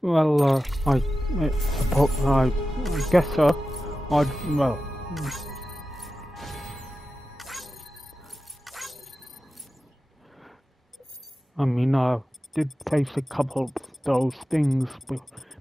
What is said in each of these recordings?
Well, uh, I, I, I, guess uh, so. I, well, I mean, I did face a couple of those things be-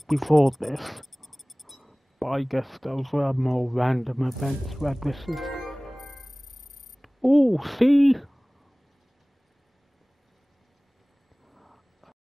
before this, but I guess those were more random events where this is. Oh, see,